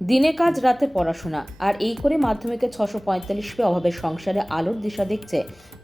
দিনে কাজ, রাতে পড়াশোনা। আর এই করে মাধ্যমিকে ছশো পঁয়তাল্লিশ পে অভাবের সংসারে আলোর দিশা দেখছে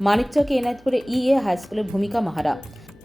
মানিকচক এনায়তপুরে ইএ হাই স্কুলের ভূমিকা মাহারা।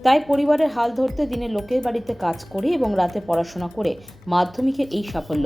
তাই পরিবারের হাল ধরতে দিনে লোকের বাড়িতে কাজ করে এবং রাতে পড়াশোনা করে মাধ্যমিকের এই সাফল্য।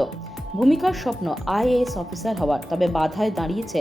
ভূমিকার স্বপ্ন আইএএস অফিসার হওয়ার, তবে বাধায় দাঁড়িয়েছে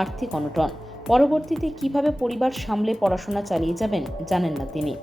আর্থিক অনটন। পরবর্তীতে কীভাবে পরিবার সামলে পড়াশোনা চালিয়ে যাবেন জানেন না তিনি।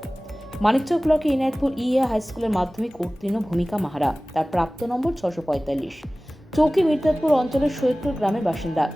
মানিকচক ব্লকে ইনায়তপুর ইএ হাইস্কুলের মাধ্যমিক উত্তীর্ণ ভূমিকা মাহারা। তার প্রাপ্ত নম্বর ছশো পঁয়তাল্লিশ। চৌকি মির্জাদপুর অঞ্চলের সৈয়দপুর গ্রামের বাসিন্দা।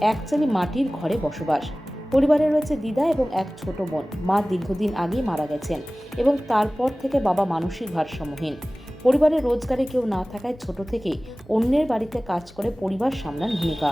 একচালি মাটির ঘরে বসবাস। পরিবারে রয়েছে দিদা এবং এক ছোট বোন। মা দীর্ঘদিন আগেই মারা গেছেন এবং তারপর থেকে বাবা মানসিক ভারসাম্যহীন। পরিবারের রোজগারে কেউ না থাকায় ছোট থেকেই অন্যের বাড়িতে কাজ করে পরিবার সামলান ভূমিকা।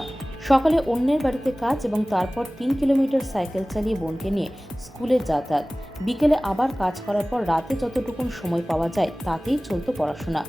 সকালে অন্যের বাড়িতে কাজ এবং তারপর তিন কিলোমিটার সাইকেল চালিয়ে বোনকে নিয়ে স্কুলে যাতায়াত। বিকেলে আবার কাজ করার পর রাতে যতটুকুন সময় পাওয়া যায় তাতেই চলতো পড়াশোনা।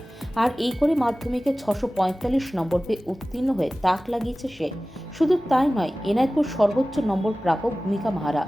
আর এই করে মাধ্যমিকে ছশো পঁয়তাল্লিশ নম্বর পেয়ে উত্তীর্ণ হয়ে তাক লাগিয়েছে সে। শুধু তাই নয় এনায়তপুর সর্বোচ্চ নম্বর প্রাপক ভূমিকা মাহারা।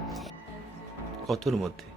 কতর মধ্যে?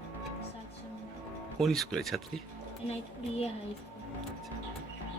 কোন স্কুলের ছাত্রী? এনআইটি ইয়ে হাই স্কুল।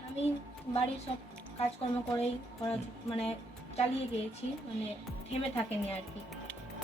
আমি বাড়ির সব কাজকর্ম করেই মানে চালিয়ে গিয়েছি মানে থেমে থাকেনি আর কি।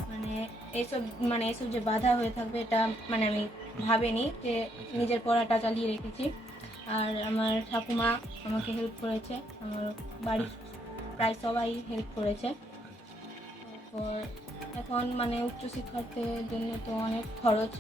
মানে এইসব মানে এইসব যে বাধা হয়ে থাকবে এটা মানে আমি ভাবিনি যে নিজের পড়াটা চালিয়ে রেখেছি। আর আমার ঠাকুমা আমাকে হেল্প করেছে, আমার বাড়ির প্রায় সবাই হেল্প করেছে। তারপর এখন মানে উচ্চশিক্ষার্থীর জন্য তো অনেক খরচ।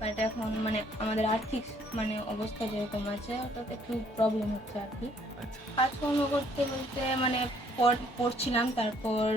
বাট এখন মানে আমাদের আর্থিক মানে অবস্থা যেরকম আছে ওটাতে একটু প্রবলেম হচ্ছে আর কি আচ্ছা কাজকর্ম করতে বলতে মানে পড়- পড়ছিলাম তারপর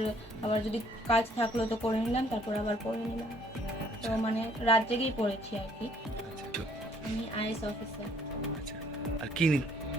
আবার যদি কাজ থাকল তো করে নিলাম তারপর আবার পড়ে নিলাম। তো মানে রাত জেগেই পড়েছি আর কি আচ্ছা আমি আইএস অফিসার আচ্ছা আর কি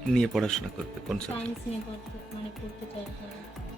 নিয়ে পড়াশোনা করতে কোন সায়েন্স নিয়ে পড়তে মানে পড়তে চাই।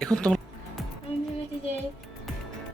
এখন তোমার আমি ভেবেছি যে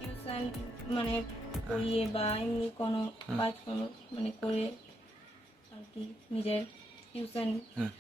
টিউশন মানে করিয়ে বা এমনি কোনো কাজ কোনো মানে করে আর কি নিজের টিউশন হ্যাঁ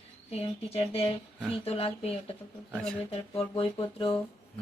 টিচারদের ফি তো লাগবে ওটা তো করতে আচ্ছা। হবে তারপর বইপত্র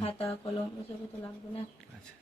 খাতা কলম এসবও তো লাগবে না। আচ্ছা।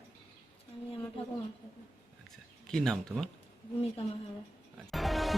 আমি আমার ঠাকুমার সাথে আচ্ছা। কি নাম তোমার? Bhumika Mahara.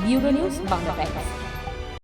Bureau news Bangla times